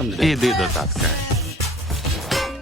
Іди до татка.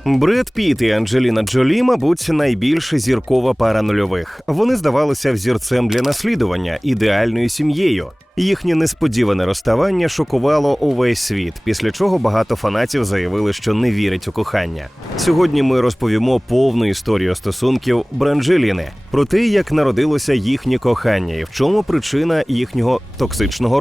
Бред Піт і Анджеліна Джолі, мабуть, найбільш зіркова пара нульових. Вони здавалися взірцем для наслідування, ідеальною сім'єю. Їхнє несподіване розставання шокувало увесь світ, після чого багато фанатів заявили, що не вірять у кохання. Сьогодні ми розповімо повну історію стосунків Бранджеліни про те, як народилося їхнє кохання і в чому причина їхнього токсичного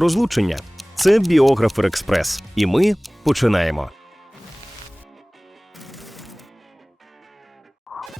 розлучення. Це біографер Експрес, і ми починаємо.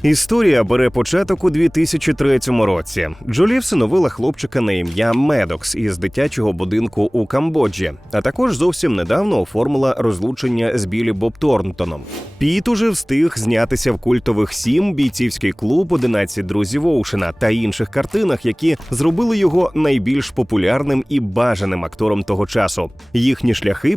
Історія бере початок у 2003 році. Джолі всиновила хлопчика на ім'я Медокс із дитячого будинку у Камбоджі, а також зовсім недавно оформила розлучення з Білі Боб Торнтоном. Піт уже встиг знятися в культових сім бійцівський клуб, 11 друзів Оушена та інших картинах, які зробили його найбільш популярним і бажаним актором того часу. Їхні шляхи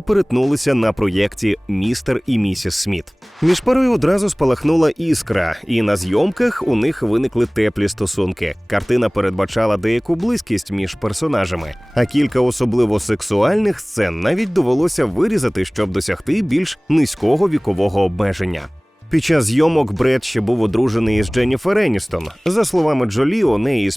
перетнулися на проєкті Містер і місіс Сміт. Між парою одразу спалахнула іскра, і на зйомках у них виникли теплі стосунки. Картина передбачала деяку близькість між персонажами, а кілька особливо сексуальних сцен навіть довелося вирізати, щоб досягти більш низького вікового обмеження. Під час зйомок Бред ще був одружений із Дженніфер Еністон. За словами Джолі, у неї з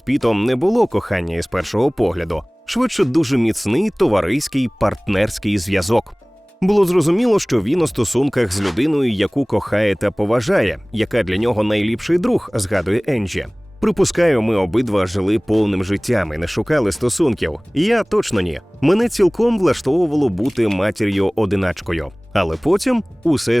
Пітом не було кохання із першого погляду. Швидше дуже міцний товариський партнерський зв'язок. Було зрозуміло, що він у стосунках з людиною, яку кохає та поважає, яка для нього найліпший друг, згадує Енджі. Припускаю, ми обидва жили повним життям і не шукали стосунків. Я точно ні. Мене цілком влаштовувало бути матір'ю одиначкою, але потім усе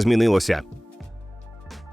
змінилося.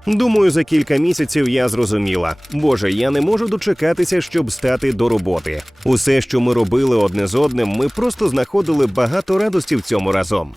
Думаю, за кілька місяців я зрозуміла. Боже, я не можу дочекатися, щоб стати до роботи. Усе, що ми робили одне з одним, ми просто знаходили багато радості в цьому разом.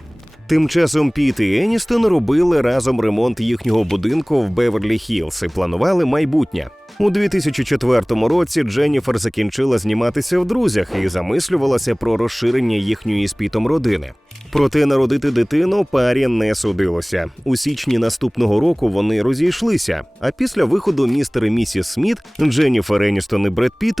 Тим часом Піт і Еністон робили разом ремонт їхнього будинку в Беверлі Хіллз і планували майбутнє. У 2004 році Дженніфер закінчила зніматися в друзях і замислювалася про розширення їхньої з Пітом родини. Проте народити дитину парі не судилося. У січні наступного року вони розійшлися. А після виходу містер і місіс Сміт Дженніфер Еністон і Бред Піт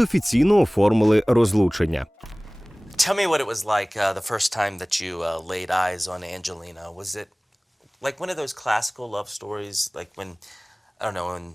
офіційно оформили розлучення. Tell me what it was like uh, the first time that you uh, laid eyes on Angelina. Was it like one of those classical love stories, like when, I don't know, when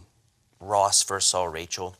Ross first saw Rachel?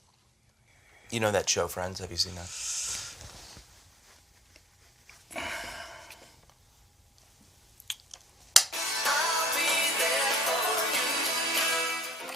You know that show, Friends? Have you seen that?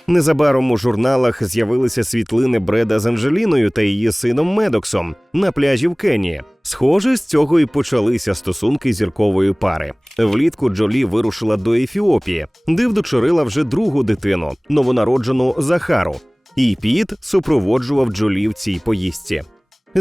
Незабаром у журналах з'явилися світлини Бреда з Анджеліною та її сином Медоксом на пляжі в Кенії. Схоже, з цього і почалися стосунки зіркової пари. Влітку Джолі вирушила до Ефіопії, де вдочерила вже другу дитину, новонароджену Захару. І Піт супроводжував Джолі в цій поїздці.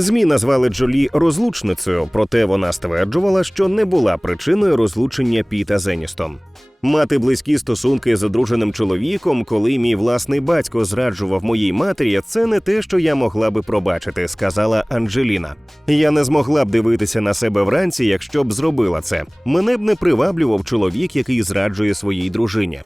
ЗМІ назвали Джолі розлучницею, проте вона стверджувала, що не була причиною розлучення Піта з Еністон. Мати близькі стосунки з одруженим чоловіком, коли мій власний батько зраджував моїй матері, це не те, що я могла би пробачити, сказала Анджеліна. Я не змогла б дивитися на себе вранці, якщо б зробила це. Мене б не приваблював чоловік, який зраджує своїй дружині.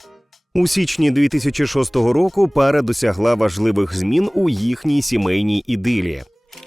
У січні 2006 року пара досягла важливих змін у їхній сімейній ідилії.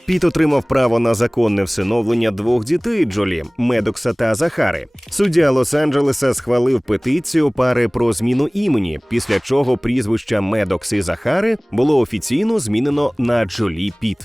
Піт отримав право на законне всиновлення двох дітей Джолі Медокса та Захари. Суддя Лос-Анджелеса схвалив петицію пари про зміну імені, після чого прізвища Медокс і Захари було офіційно змінено на Джолі Піт.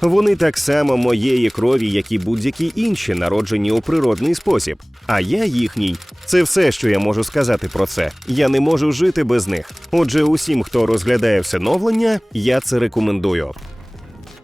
Вони так само моєї крові, як і будь-які інші, народжені у природний спосіб. А я їхній. Це все, що я можу сказати про це. Я не можу жити без них. Отже, усім, хто розглядає всиновлення, я це рекомендую.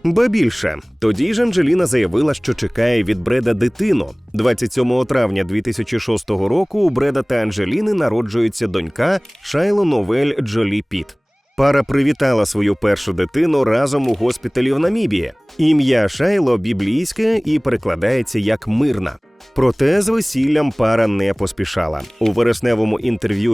Ба більше тоді ж Анджеліна заявила, що чекає від Бреда дитину. 27 травня 2006 року у Бреда та Анджеліни народжується донька Шайло Новель Джолі Піт. Пара привітала свою першу дитину разом у госпіталі в Намібії. Ім'я Шайло біблійське і перекладається як мирна. Проте з весіллям пара не поспішала. У вересневому інтерв'ю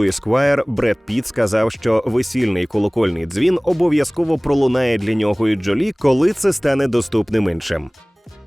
Esquire Бред Піт сказав, що весільний колокольний дзвін обов'язково пролунає для нього і Джолі, коли це стане доступним іншим.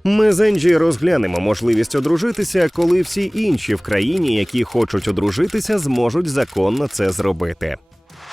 Ми з Енджі розглянемо можливість одружитися, коли всі інші в країні, які хочуть одружитися, зможуть законно це зробити.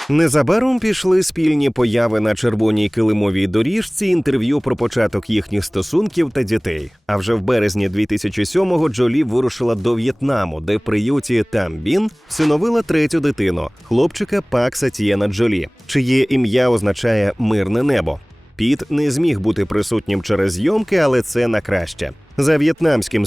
Незабаром пішли спільні появи на червоній килимовій доріжці, інтерв'ю про початок їхніх стосунків та дітей. А вже в березні 2007-го Джолі вирушила до В'єтнаму, де приюті Тамбін всиновила третю дитину хлопчика Пакса Тієна Джолі, чиє ім'я означає мирне небо. Піт не зміг бути присутнім через зйомки, але це на краще. За в'єтнамським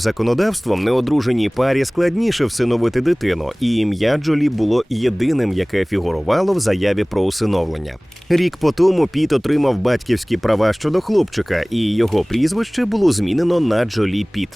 законодавством неодруженій парі складніше всиновити дитину, і ім'я Джолі було єдиним, яке фігурувало в заяві про усиновлення. Рік по тому Піт отримав батьківські права щодо хлопчика, і його прізвище було змінено на Джолі Піт.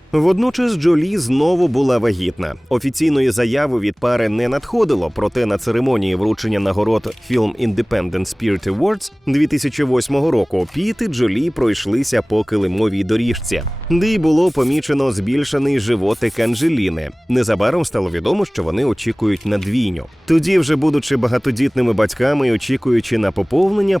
Водночас Джолі знову була вагітна. Офіційної заяви від пари не надходило, проте на церемонії вручення нагород Film Independent Spirit Awards 2008 року Піт і Джолі пройшлися по килимовій доріжці, де й було помічено збільшений животик Анджеліни. Незабаром стало відомо, що вони очікують на двійню. Тоді, вже будучи багатодітними батьками і очікуючи на поповнення,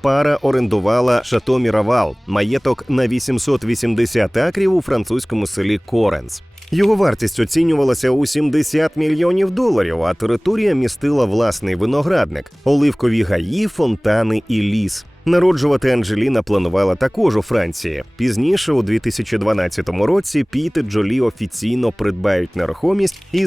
пара орендувала Шато Міравал, маєток на 880 акрів у французькому селі Коренс. Його вартість оцінювалася у 70 мільйонів доларів, а територія містила власний виноградник, оливкові гаї, фонтани і ліс. Народжувати Анджеліна планувала також у Франції. Пізніше, у 2012 році, Піт і Джолі офіційно придбають нерухомість і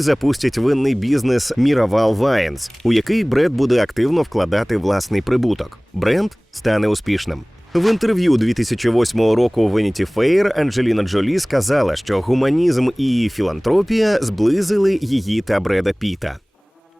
запустять винний бізнес Міравал Вайнс, у який Бред буде активно вкладати власний прибуток. Бренд стане успішним. В інтерв'ю 2008 року в Vanity Fair Анджеліна Джолі сказала, що гуманізм і філантропія зблизили її та Бреда Піта.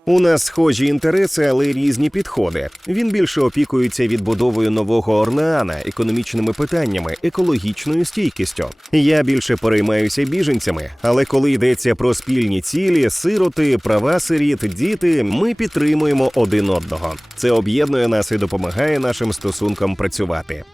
У нас схожі інтереси, але різні підходи. Він більше опікується відбудовою нового Орлеана, економічними питаннями, екологічною стійкістю. Я більше переймаюся біженцями. Але коли йдеться про спільні цілі, сироти, права сиріт, діти, ми підтримуємо один одного. Це об'єднує нас і допомагає нашим стосункам працювати.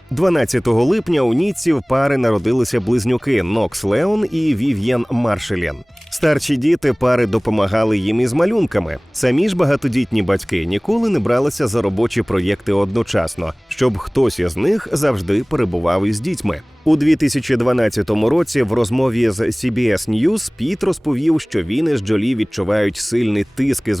12 липня у Ніцці в пари народилися близнюки Нокс Леон і Вів'єн Маршелін. Старші діти пари допомагали їм із малюнками. Самі ж багатодітні батьки ніколи не бралися за робочі проєкти одночасно, щоб хтось із них завжди перебував із дітьми. У 2012 році в розмові з CBS News Піт розповів, що він із Джолі відчувають сильний тиск з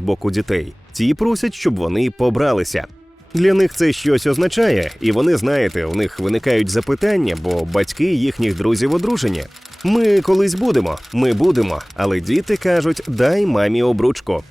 боку дітей. Ті просять, щоб вони побралися. Для них це щось означає, і вони, знаєте, у них виникають запитання, бо батьки їхніх друзів одружені. Ми колись будемо, ми будемо, але діти кажуть, дай мамі обручку.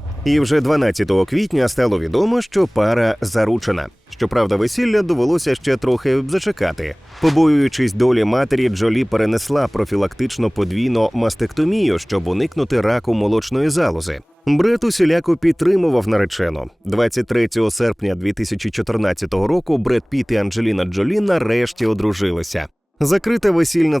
І вже 12 квітня стало відомо, що пара заручена. Щоправда, весілля довелося ще трохи зачекати. Побоюючись долі матері, Джолі перенесла профілактично подвійну мастектомію, щоб уникнути раку молочної залози. Бред усіляко підтримував наречену. 23 серпня 2014 року Бред Піт і Анджеліна Джолі нарешті одружилися. Закрита весільна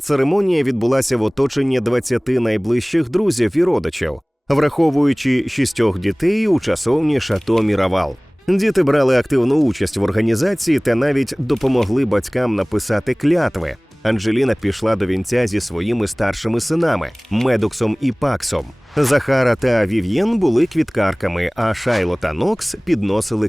церемонія відбулася в оточенні 20 найближчих друзів і родичів, враховуючи шістьох дітей у часовні Шато Міравал. Діти брали активну участь в організації та навіть допомогли батькам написати клятви. Анджеліна пішла до вінця зі своїми старшими синами Медоксом і Паксом. Захара та Вів'єн були квіткарками, а Шайло та Нокс підносили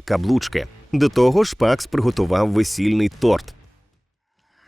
каблучки. До того ж, Пакс приготував весільний торт.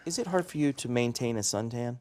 Is it hard for you to maintain a suntan?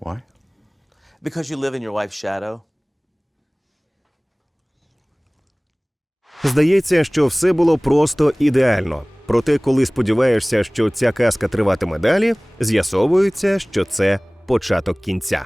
Why? Because you live in your wife's shadow? Здається, що все було просто ідеально. Проте, коли сподіваєшся, що ця казка триватиме далі, з'ясовується, що це початок кінця.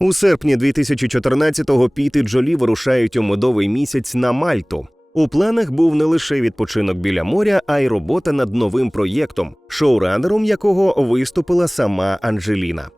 У серпні 2014-го Піт і Джолі вирушають у медовий місяць на Мальту. У планах був не лише відпочинок біля моря, а й робота над новим проєктом, шоуранером якого виступила сама Анджеліна.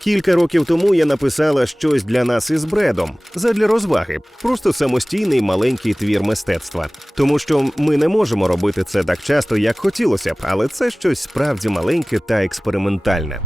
Кілька років тому я написала щось для нас із бредом задля розваги, просто самостійний маленький твір мистецтва. Тому що ми не можемо робити це так часто, як хотілося б, але це щось справді маленьке та експериментальне.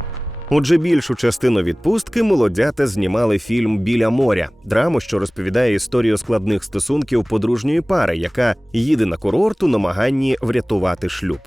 Отже, більшу частину відпустки молодята знімали фільм Біля моря, драму, що розповідає історію складних стосунків подружньої пари, яка їде на курорт у намаганні врятувати шлюб.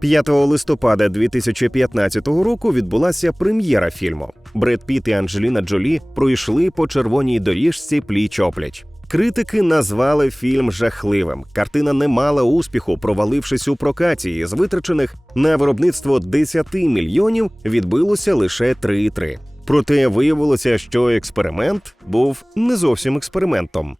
5 листопада 2015 року відбулася прем'єра фільму. Бред Піт і Анджеліна Джолі пройшли по червоній доріжці пліч опліч. Критики назвали фільм жахливим. Картина не мала успіху, провалившись у прокаті. З витрачених на виробництво 10 мільйонів відбилося лише 3,3. Проте виявилося, що експеримент був не зовсім експериментом.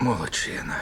Молодчина.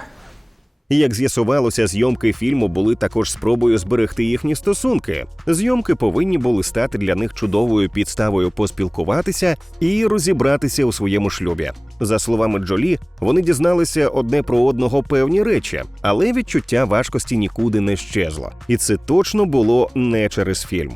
Як з'ясувалося, зйомки фільму були також спробою зберегти їхні стосунки. Зйомки повинні були стати для них чудовою підставою поспілкуватися і розібратися у своєму шлюбі. За словами Джолі, вони дізналися одне про одного певні речі, але відчуття важкості нікуди не щезло. І це точно було не через фільм.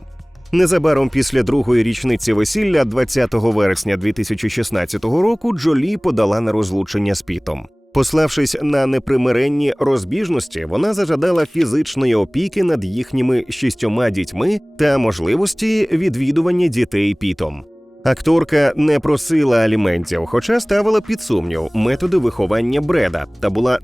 Незабаром після другої річниці весілля, 20 вересня 2016 року, Джолі подала на розлучення з Пітом. Пославшись на непримиренні розбіжності, вона зажадала фізичної опіки над їхніми шістьома дітьми та можливості відвідування дітей Пітом. Акторка не просила аліментів, хоча ставила під сумнів методи виховання Бреда та була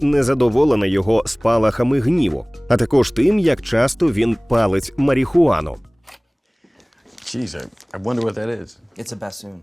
незадоволена його спалахами гніву, а також тим, як часто він палить марихуану. Jeez, I, wonder what that is. It's a bassoon.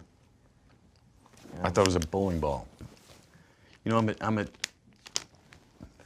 I thought it was a bowling ball.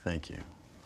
You.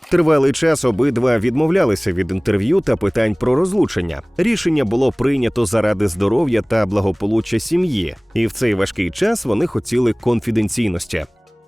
Тривалий час обидва відмовлялися від інтерв'ю та питань про розлучення. Рішення було прийнято заради здоров'я та благополуччя сім'ї, і в цей важкий час вони хотіли конфіденційності.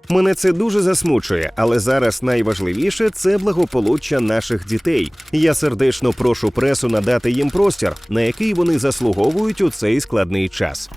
Мене це дуже засмучує, але зараз найважливіше це благополуччя наших дітей. Я сердечно прошу пресу надати їм простір, на який вони заслуговують у цей складний час.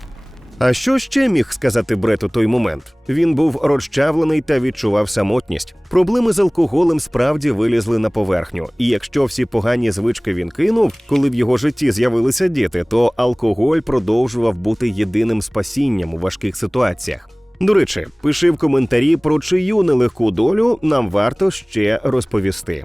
А що ще міг сказати Брет у той момент? Він був розчавлений та відчував самотність. Проблеми з алкоголем справді вилізли на поверхню. І якщо всі погані звички він кинув, коли в його житті з'явилися діти, то алкоголь продовжував бути єдиним спасінням у важких ситуаціях. До речі, пиши в коментарі про чию нелегку долю нам варто ще розповісти.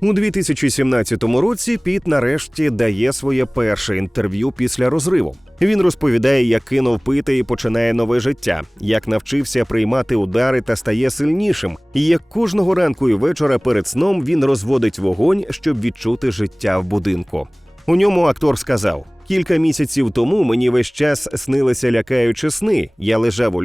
У 2017 році Піт нарешті дає своє перше інтерв'ю після розриву. Він розповідає, як кинув пити і починає нове життя, як навчився приймати удари та стає сильнішим, і як кожного ранку і вечора перед сном він розводить вогонь, щоб відчути життя в будинку. У ньому актор сказав: кілька місяців тому мені весь час снилися лякаючі сни. Я лежав у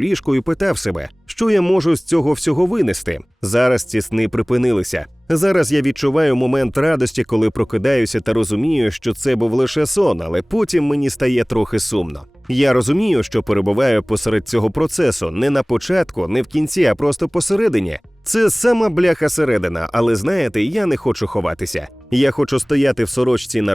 ліжку і питав себе, що я можу з цього всього винести. Зараз ці сни припинилися. Зараз я відчуваю момент радості, коли прокидаюся та розумію, що це був лише сон, але потім мені стає трохи сумно. Я розумію, що перебуваю посеред цього процесу не на початку, не в кінці, а просто посередині. Це сама бляха середина, але знаєте, я не хочу ховатися. Я хочу стояти в сорочці на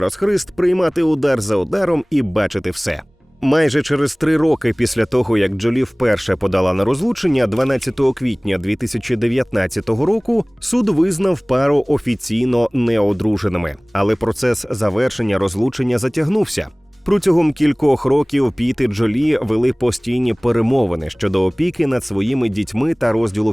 розхрист, приймати удар за ударом і бачити все. Майже через три роки після того, як Джолі вперше подала на розлучення, 12 квітня 2019 року, суд визнав пару офіційно неодруженими, але процес завершення розлучення затягнувся. Протягом кількох років Піт і Джолі вели постійні перемовини щодо опіки над своїми дітьми та розділу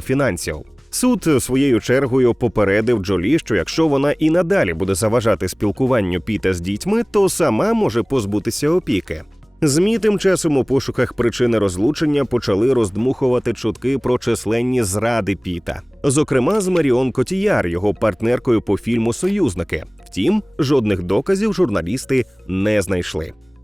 фінансів. Суд своєю чергою попередив Джолі, що якщо вона і надалі буде заважати спілкуванню Піта з дітьми, то сама може позбутися опіки. ЗМІ тим часом у пошуках причини розлучення почали роздмухувати чутки про численні зради Піта, зокрема з Маріон Котіяр, його партнеркою по фільму Союзники. Втім, жодних доказів журналісти не знайшли.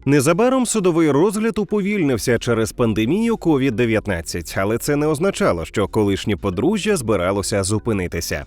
Незабаром судовий розгляд уповільнився через пандемію COVID-19, але це не означало, що колишнє подружжя збиралося зупинитися.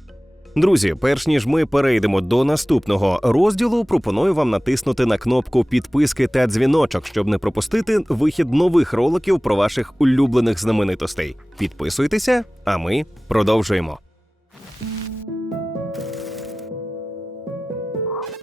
Друзі, перш ніж ми перейдемо до наступного розділу, пропоную вам натиснути на кнопку підписки та дзвіночок, щоб не пропустити вихід нових роликів про ваших улюблених знаменитостей. Підписуйтеся, а ми продовжуємо.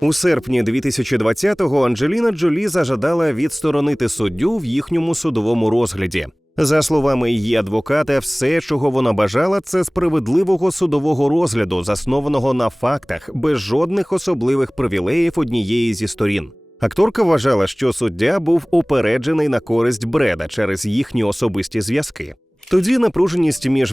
У серпні 2020-го Анджеліна Джолі зажадала відсторонити суддю в їхньому судовому розгляді. За словами її адвоката, все, чого вона бажала, це справедливого судового розгляду, заснованого на фактах, без жодних особливих привілеїв однієї зі сторін. Акторка вважала, що суддя був упереджений на користь Бреда через їхні особисті зв'язки. Тоді напруженість між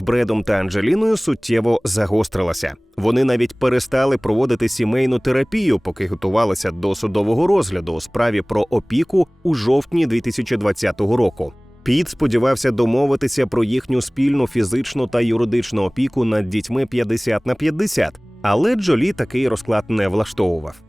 Бредом та Анджеліною суттєво загострилася. Вони навіть перестали проводити сімейну терапію, поки готувалися до судового розгляду у справі про опіку у жовтні 2020 року. Піт сподівався домовитися про їхню спільну фізичну та юридичну опіку над дітьми 50 на 50, але Джолі такий розклад не влаштовував.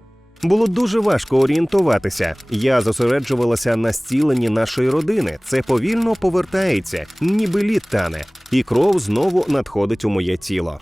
Було дуже важко орієнтуватися. Я зосереджувалася на зціленні нашої родини. Це повільно повертається, ніби лід тане, і кров знову надходить у моє тіло.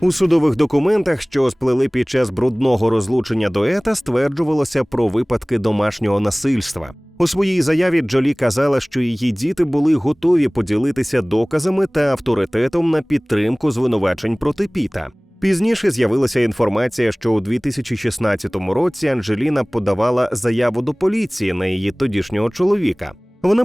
У судових документах, що сплели під час брудного розлучення дуета, стверджувалося про випадки домашнього насильства. У своїй заяві Джолі казала, що її діти були готові поділитися доказами та авторитетом на підтримку звинувачень проти Піта. Пізніше з'явилася інформація, що у 2016 році Анджеліна подавала заяву до поліції на її тодішнього чоловіка. Вона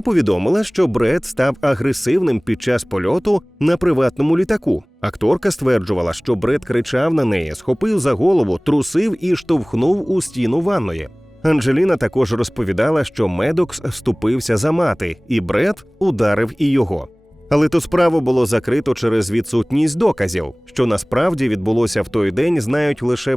повідомила, що Бред став агресивним під час польоту на приватному літаку. Акторка стверджувала, що Бред кричав на неї, схопив за голову, трусив і штовхнув у стіну ванної. Анджеліна також розповідала, що Медокс вступився за мати, і Бред ударив і його. Але ту справу було закрито через відсутність доказів, що насправді відбулося в той день, знають лише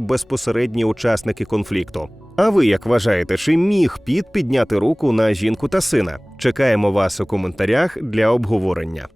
безпосередні учасники конфлікту. А ви як вважаєте, чи міг Піт підняти руку на жінку та сина? Чекаємо вас у коментарях для обговорення.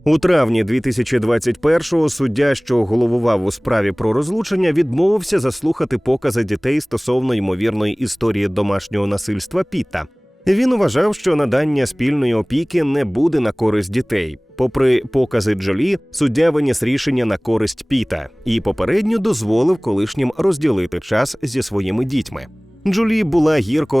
У травні 2021-го суддя, що головував у справі про розлучення, відмовився заслухати покази дітей стосовно ймовірної історії домашнього насильства Піта. Він вважав, що надання спільної опіки не буде на користь дітей. Попри покази Джолі, суддя виніс рішення на користь Піта і попередньо дозволив колишнім розділити час зі своїми дітьми. Джулі була гірко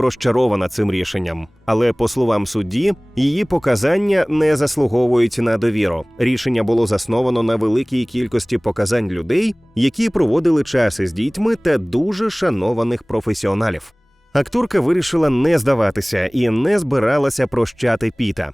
розчарована цим рішенням, але по словам судді, її показання не заслуговують на довіру. Рішення було засновано на великій кількості показань людей, які проводили час із дітьми та дуже шанованих професіоналів. Акторка вирішила не здаватися і не збиралася прощати Піта.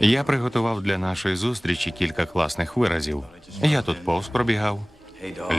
Я приготував для нашої зустрічі кілька класних виразів. Я тут повз пробігав.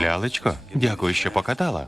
Лялечко, дякую, що покатала.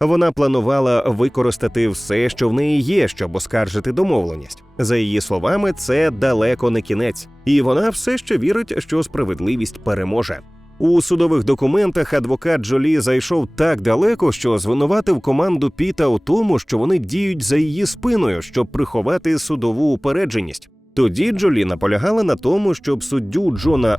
Вона планувала використати все, що в неї є, щоб оскаржити домовленість. За її словами, це далеко не кінець, і вона все ще вірить, що справедливість переможе. У судових документах адвокат Джолі зайшов так далеко, що звинуватив команду Піта у тому, що вони діють за її спиною, щоб приховати судову упередженість. Тоді Джолі наполягала на тому, щоб суддю Джона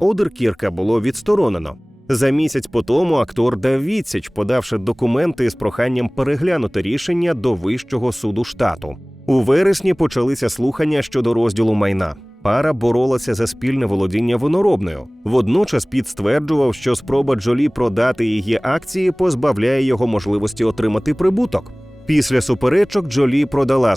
Одеркірка було відсторонено. За місяць по тому актор дав відсіч, подавши документи з проханням переглянути рішення до вищого суду штату. У вересні почалися слухання щодо розділу майна. Пара боролася за спільне володіння виноробною. Водночас Піт стверджував, що спроба Джолі продати її акції позбавляє його можливості отримати прибуток. Після суперечок Джолі продала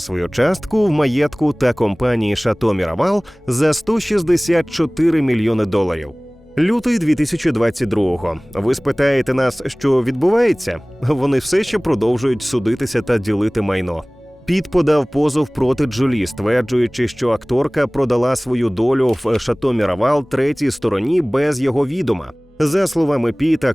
свою частку в маєтку та компанії Шато Міравал за 164 мільйони доларів. Лютий 2022-го. Ви спитаєте нас, що відбувається? Вони все ще продовжують судитися та ділити майно. Піт подав позов проти Джолі, стверджуючи, що акторка продала свою долю в Шато Міравал третій стороні без його відома. За словами Піта,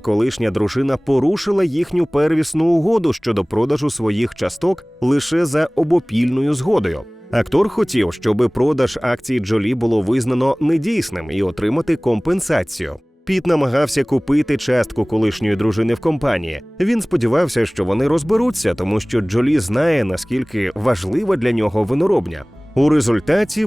колишня дружина порушила їхню первісну угоду щодо продажу своїх часток лише за обопільною згодою. Актор хотів, щоб продаж акцій Джолі було визнано недійсним і отримати компенсацію. Піт намагався купити частку колишньої дружини в компанії. Він сподівався, що вони розберуться, тому що Джолі знає наскільки важлива для нього виноробня. У результаті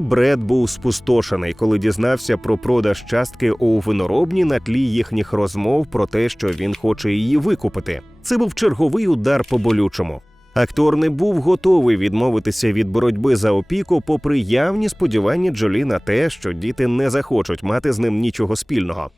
Бред був спустошений, коли дізнався про продаж частки у виноробні на тлі їхніх розмов про те, що він хоче її викупити. Це був черговий удар по болючому. Актор не був готовий відмовитися від боротьби за опіку, попри явні сподівання Джолі на те, що діти не захочуть мати з ним нічого спільного.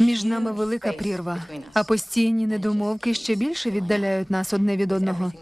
Між нами велика прірва, а постійні недомовки ще більше віддаляють нас одне від одного.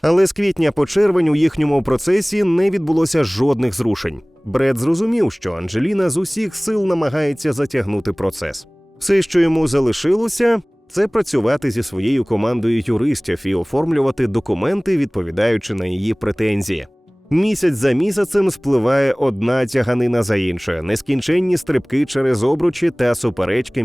Але з квітня по червень у їхньому процесі не відбулося жодних зрушень. Бред зрозумів, що Анджеліна з усіх сил намагається затягнути процес. Все, що йому залишилося, це працювати зі своєю командою юристів і оформлювати документи, відповідаючи на її претензії. Місяць за місяцем спливає одна тяганина за іншою, нескінченні стрибки через обручі та суперечки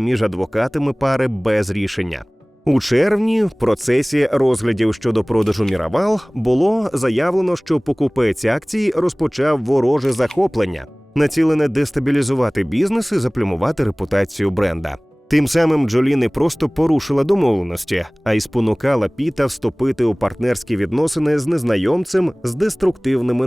між адвокатами пари без рішення. У червні в процесі розглядів щодо продажу Міравал було заявлено, що покупець акцій розпочав вороже захоплення, націлене дестабілізувати бізнес і заплюмувати репутацію бренда. Тим самим Джолі не просто порушила домовленості, а й спонукала Піта вступити у партнерські відносини з незнайомцем з деструктивними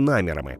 намірами.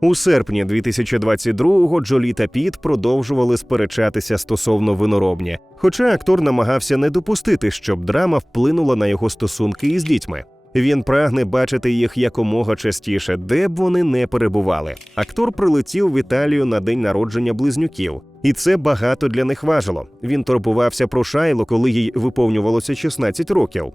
У серпні 2022-го Джолі та Піт продовжували сперечатися стосовно виноробні, хоча актор намагався не допустити, щоб драма вплинула на його стосунки із дітьми. Він прагне бачити їх якомога частіше, де б вони не перебували. Актор прилетів в Італію на день народження близнюків, і це багато для них важило. Він турбувався про Шайло, коли їй виповнювалося 16 років.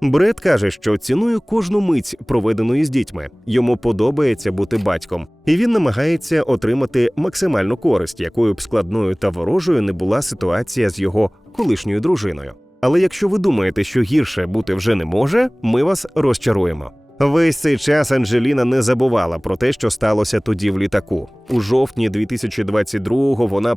Бред каже, що цінує кожну мить, проведеної з дітьми. Йому подобається бути батьком, і він намагається отримати максимальну користь, якою б складною та ворожою не була ситуація з його колишньою дружиною. Але якщо ви думаєте, що гірше бути вже не може, ми вас розчаруємо. Весь цей час Анджеліна не забувала про те, що сталося тоді в літаку. У жовтні 2022-го вона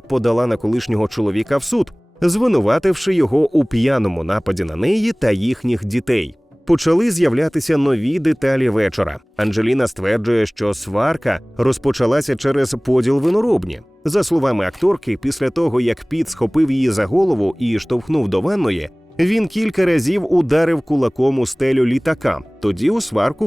подала на колишнього чоловіка в суд, звинувативши його у п'яному нападі на неї та їхніх дітей. Почали з'являтися нові деталі вечора. Анджеліна стверджує, що сварка розпочалася через поділ виноробні. За словами акторки, після того як Піт схопив її за голову і штовхнув до ванної, він кілька разів ударив кулаком у стелю літака. Тоді у сварку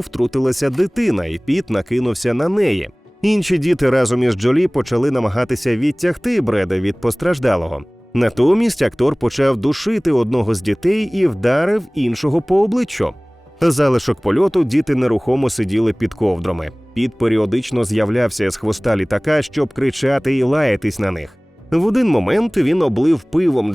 втрутилася дитина, і Піт накинувся на неї. Інші діти разом із Джолі почали намагатися відтягти Бреда від постраждалого. Натомість актор почав душити одного з дітей і вдарив іншого по обличчю. Залишок польоту діти нерухомо сиділи під ковдрами. Піт періодично з'являвся з хвоста літака, щоб кричати і лаятись на них. В один момент він облив пивом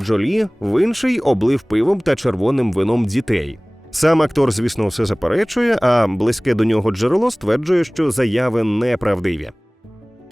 Джолі, в інший облив пивом та червоним вином дітей. Сам актор, звісно, все заперечує, а близьке до нього джерело стверджує, що заяви неправдиві.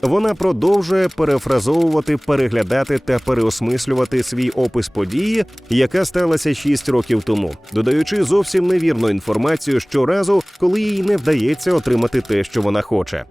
Вона продовжує перефразовувати, переглядати та переосмислювати свій опис події, яка сталася 6 років тому, додаючи зовсім невірну інформацію щоразу, коли їй не вдається отримати те, що вона хоче.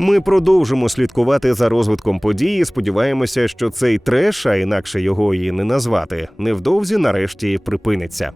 Ми продовжимо слідкувати за розвитком події. Сподіваємося, що цей треш, а інакше його і не назвати, невдовзі нарешті припиниться.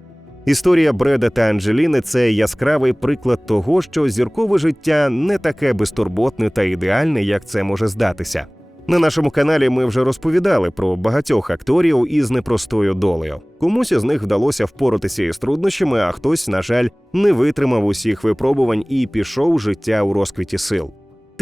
Історія Бреда та Анджеліни це яскравий приклад того, що зіркове життя не таке безтурботне та ідеальне, як це може здатися. На нашому каналі ми вже розповідали про багатьох акторів із непростою долею. Комусь із них вдалося впоратися із труднощами, а хтось, на жаль, не витримав усіх випробувань і пішов життя у розквіті сил.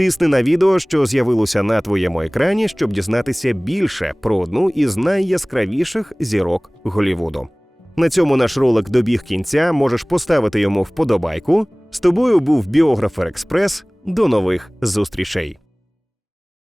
Тисни на відео, що з'явилося на твоєму екрані, щоб дізнатися більше про одну із найяскравіших зірок Голівуду. На цьому наш ролик добіг кінця. Можеш поставити йому вподобайку. З тобою був біографер Експрес. До нових зустрічей.